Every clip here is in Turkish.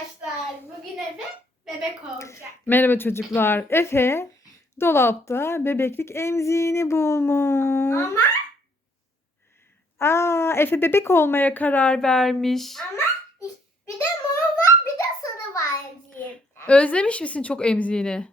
arkadaşlar. Bugün Efe bebek olacak. Merhaba çocuklar. Efe dolapta bebeklik emziğini bulmuş. Ama Aa, Efe bebek olmaya karar vermiş. bir de mor var bir de sarı var diyeyim. Özlemiş misin çok emziğini?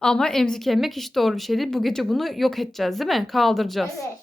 Ama emzik emmek hiç doğru bir şey değil. Bu gece bunu yok edeceğiz değil mi? Kaldıracağız. Evet.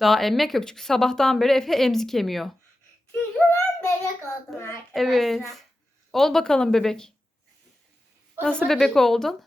Daha emmek yok çünkü sabahtan beri Efe emzik emiyor. Çünkü ben bebek oldum arkadaşlar. Evet. Ol bakalım bebek. O Nasıl zaman bebek oldun?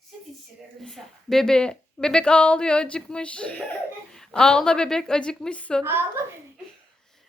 Süt içirelim sabah. Bebe bebek ağlıyor, acıkmış. Ağla bebek, acıkmışsın. Ağla bebek.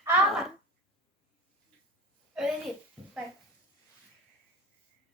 Ağla. Öyle değil. Bak.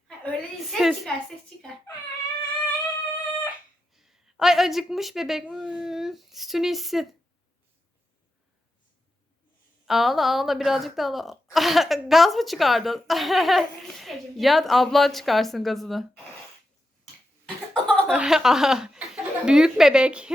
Ha, öyle değil. Ses, Ses. çıkar ses çıkar. Ay acıkmış bebek. Hmm, sütünü içsin. Ağla ağla birazcık da ağla. Gaz mı çıkardın? Yat ablan çıkarsın gazını. Büyük bebek.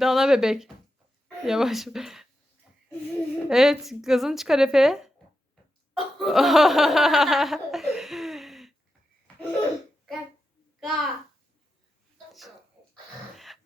Dana bebek. Yavaş. Evet gazını çıkar Efe.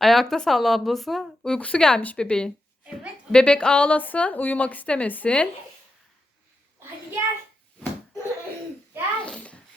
Ayakta salla ablası. Uykusu gelmiş bebeğin. Evet. Bebek ağlasın, uyumak istemesin. Hadi gel. gel.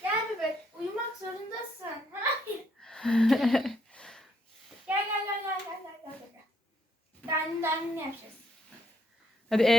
Gel bebek. Uyumak zorundasın. Hayır. Gel gel gel gel gel gel gel. gel. Ben ben ne yapacağız? Hadi e e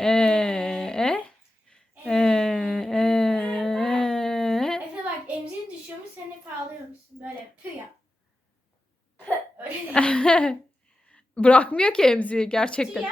e e e e Efe bak emziğin düşüyormuş sen hep ağlıyormuşsun. Böyle pü yap. Öyle değil. Bırakmıyor ki emziği gerçekten.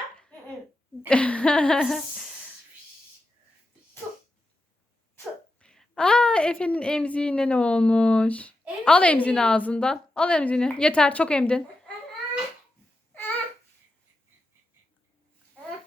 Aa Efe'nin emziğine ne olmuş? Al emziğini ağzından. Al emziğini. Yeter çok emdin.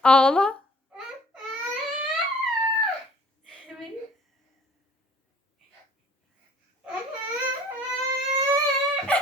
Ağla.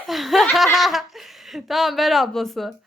tamam ver ablası.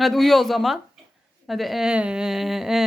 Hadi uyu o zaman. Hadi e e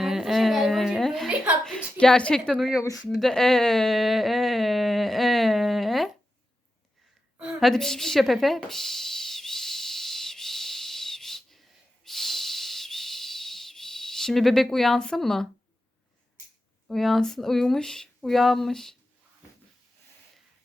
Arkadaşlar galiba e çok böyle yapmış. Gerçekten uyuyormuş şimdi de e e e e. Hadi piş piş yap Efe. Piş. Şimdi bebek uyansın mı? Uyansın. Uyumuş. Uyanmış.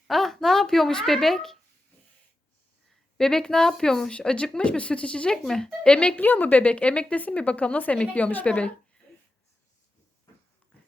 Ah ne yapıyormuş bebek? Bebek ne yapıyormuş? Acıkmış mı? Süt içecek mi? Emekliyor mu bebek? Emeklesin bir bakalım nasıl emekliyormuş Emekliyor bebek.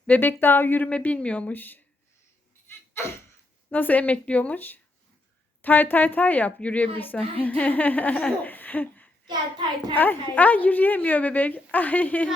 Bebek daha yürüme bilmiyormuş. Nasıl emekliyormuş? Tay tay tay yap yürüyebilirsen. Gel tay tay ay, tay. ay yürüyemiyor bebek. Ay.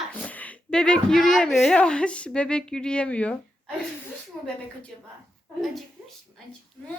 Bebek yürüyemiyor yavaş. Bebek yürüyemiyor. Acıkmış mı bebek acaba? Acıkmış mı? Acıkmış,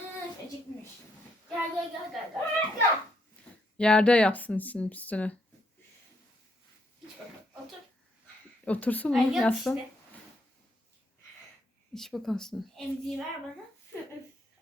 acıkmış. Gel gel gel gel gel. Yerde yapsın üstüne. Hiç bakalım. Otur. Otursun mu? Ay yat Yatsın. işte. İç bakalım. Emziği ver bana.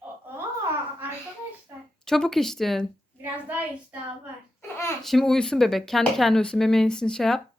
Oo arkadaşlar. Çabuk içtin. Biraz daha iç daha var. Şimdi uyusun bebek. Kendi kendine uyusun. Memesini şey yap.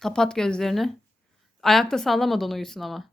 Kapat gözlerini. Ayakta sallamadan uyusun ama.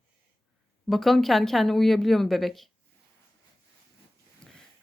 Bakalım kendi kendine uyuyabiliyor mu bebek?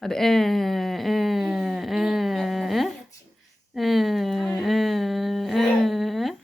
Hadi e e e e e e e.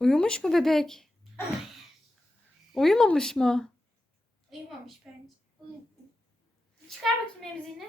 Uyumuş mu bebek? Uyumamış mı? Uyumamış bence. Çıkar bakayım emziğini.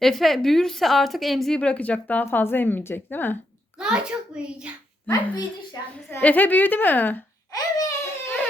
Efe büyürse artık emziği bırakacak. Daha fazla emmeyecek değil mi? Daha çok uyuyacağım. Bak büyüdü şu an mesela. Efe büyüdü mü?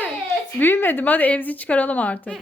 Evet. Büyümedim. Hadi emziği çıkaralım artık.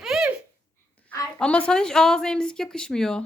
Ama sana hiç ağza emzik yakışmıyor.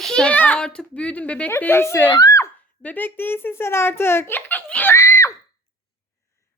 Sen artık büyüdün. Bebek değilsin. Bebek değilsin sen artık.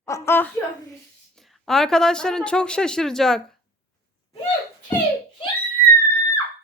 Aa, arkadaşların çok şaşıracak.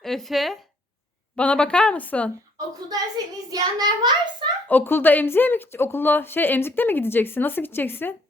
Efe, bana bakar mısın? Okulda seni izleyenler varsa Okulda emziğe mi? Okulda şey emzikte mi gideceksin? Nasıl gideceksin?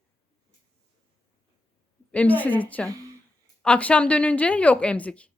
Emziksiz Böyle. gideceksin. Akşam dönünce yok emzik.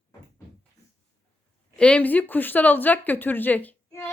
Emziği kuşlar alacak götürecek. neden?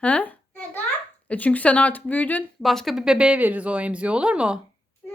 Ha? Neden? E çünkü sen artık büyüdün. Başka bir bebeğe veririz o emziği olur mu? Anne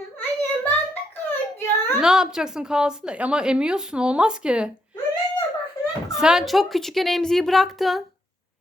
ben de kalacağım. Ne yapacaksın kalsın da ama emiyorsun olmaz ki. Sen çok küçükken emziği bıraktın.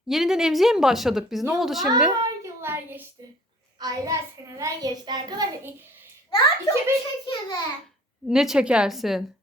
Yeniden emziğe mi başladık biz? Ne oldu şimdi? Yıllar geçti. Aylar seneler geçti arkadaşlar. Daha çok şekeri. Ne çekersin?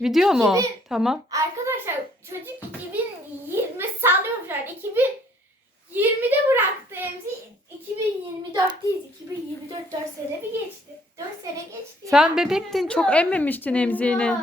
Video mu? İki Tamam. Arkadaşlar çocuk 2020 sallıyorum şu an. 2020'de bıraktı emzi. 2024'teyiz. 2024 4 sene mi geçti? 4 sene geçti. Sen bebektin çok emmemiştin emziğini.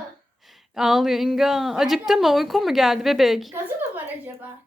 Ağlıyor Inga. Acıktı mı? Uyku mu geldi bebek? Gazı mı var acaba?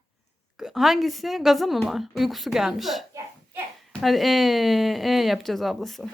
Hangisi? Gazı mı var? Uykusu gelmiş. Uyku. Gel, gel. Hadi ee, ee yapacağız ablası.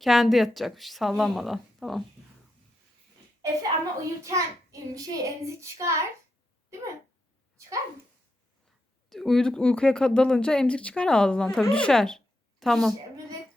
Kendi yatacakmış sallanmadan. Tamam. Efe ama uyurken şey emzi çıkar. Değil mi? Çıkar mı? Uyuduk uykuya dalınca emzik çıkar ağzından tabii düşer. Tamam. İşte böyle-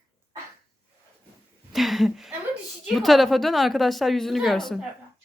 ama düşecek Bu o. tarafa dön arkadaşlar yüzünü Bu tarafa, görsün. bu tarafa.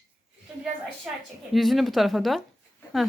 Dur biraz aşağı çekelim. Yüzünü bu tarafa dön. Heh.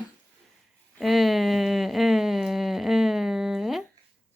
Ee, ee, ee.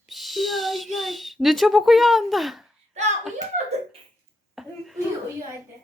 Şşş. Ne çabuk uyandı. Daha uyumadık. Uyu uyu hadi.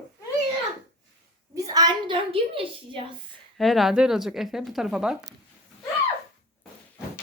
Biz aynı döngüyü mü yaşayacağız? Herhalde öyle olacak. Efe bu tarafa bak.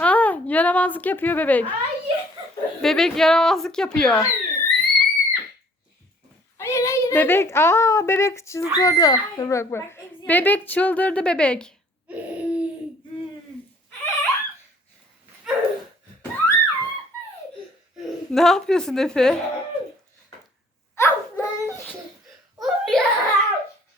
Aa, yaramazlık yapıyor bebek. Hayır. Bebek yaramazlık yapıyor. Hayır. Hayır. Bebek, aa bebek çıldırdı. Dur bırak bırak. Bak, Bebek çıldırdı bebek. Ne yapıyorsun Efe?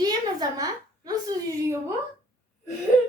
Yürüyemez ama. Nasıl yürüyor bu?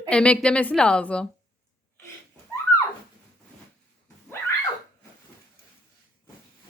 Emeklemesi lazım.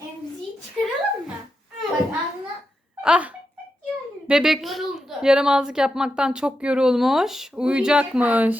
Emziği çıkaralım mı? Bak anla. Ah bebek Yoruldu. yaramazlık yapmaktan çok yorulmuş. Uyuyacakmış.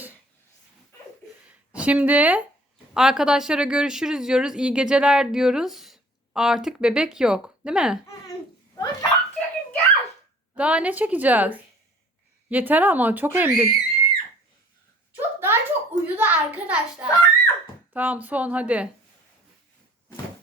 Şimdi arkadaşlara görüşürüz diyoruz. İyi geceler diyoruz. Artık bebek yok. Değil mi? Daha ne çekeceğiz? Yeter ama çok emdin. Çok daha çok uyudu arkadaşlar. Tamam son hadi.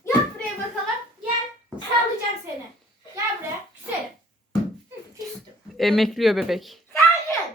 Gel buraya bakalım. Gel. Sallayacağım seni. Gel buraya. Küserim. Hı, Küstüm. Emekliyor bebek. Hayır.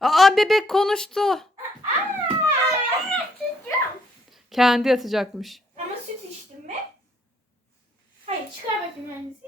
Aa bebek konuştu. Aa, çocuğum. Kendi yatacakmış. Ama süt içtim mi? Hayır çıkar bakayım elinizi.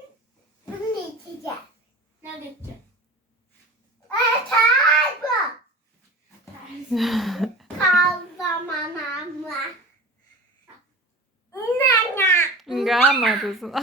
Nerede içeceğim? Yeter bu. Kaldamanamla. Nana. Gel yapıyorsun?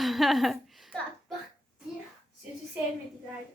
Bak bak. Sütü sevmediler.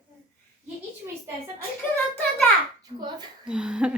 Ye içme istersen. Çikolata da. Çikolata.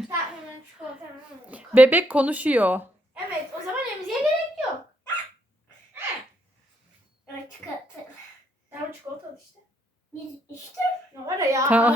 tamam hemen çikolata. hemen. bebek konuşuyor. Evet o zaman emziğe gerek yok. Evet çikolata. Tamam çikolata al işte. İşte. Ne var ya? Tamam.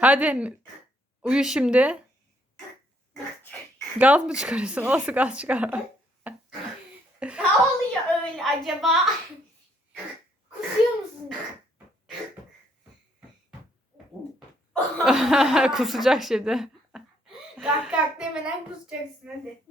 Hadi uyu şimdi. Gaz mı çıkarıyorsun? Nasıl gaz çıkar? Ne oluyor öyle acaba? Kusuyor musun? Kusacak şimdi. kalk kalk demeden kusacaksın hadi.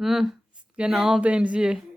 Hı, Gene aldı emziği.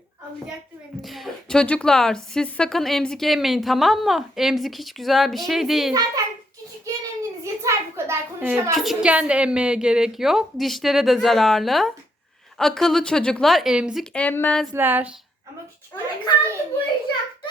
Çocuklar siz sakın emzik yemeyin tamam mı? Emzik hiç güzel bir şey değil. Zaten küçükken emdiniz yeter bu kadar Ee, konuşamazsınız. küçükken de emmeye gerek yok. Dişlere de zararlı. Akıllı çocuklar emzik emmezler. Ama küçükken Onu kaldı boyayacaktı.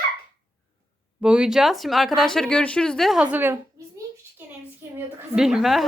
Boyayacağız. Şimdi arkadaşlar Anne. görüşürüz de hazırlayalım. Biz niye küçükken emzik emiyorduk? o zaman? Bilmem.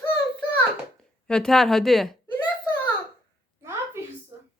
Son son. Yeter hadi. Son. Ne yapıyorsun?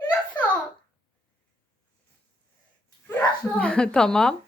Nasıl? Nasıl? tamam.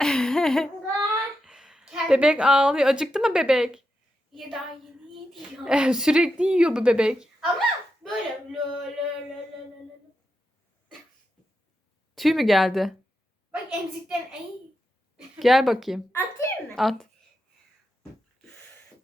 bebek ağlıyor. Acıktı mı bebek? Ya daha yeni yedi ya. Eh, Sürekli yiyor bu bebek. Böyle lo lo lo lo lo lo. Tüy mü geldi? Bak emzikten ay. Gel bakayım. Atayım mı? At.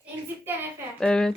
Emzikten Efe. Evet.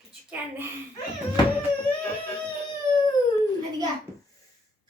Küçük Kendi. Hadi gel.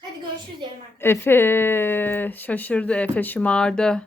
Hadi görüşürüz diyelim arkadaşlar. Efe şaşırdı. Efe şımardı.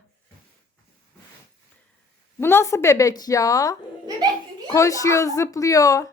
Bu nasıl bebek ya? Bebek yürüyor. Koşuyor, zıplıyor.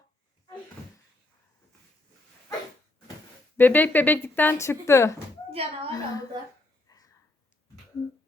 Bebek bebeklikten çıktı. Canavar oldu.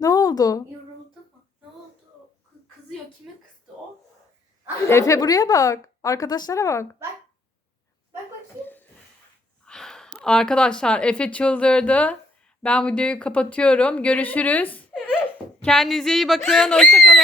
Ne oldu? Yoruldu mu? Ne oldu? Kı- Kızıyor. Kime kızdı o? Efe buraya bak. Arkadaşlara bak. Bak. Bak bakayım. Arkadaşlar Efe çıldırdı. Ben videoyu kapatıyorum. Görüşürüz. Kendinize iyi bakın. Hoşça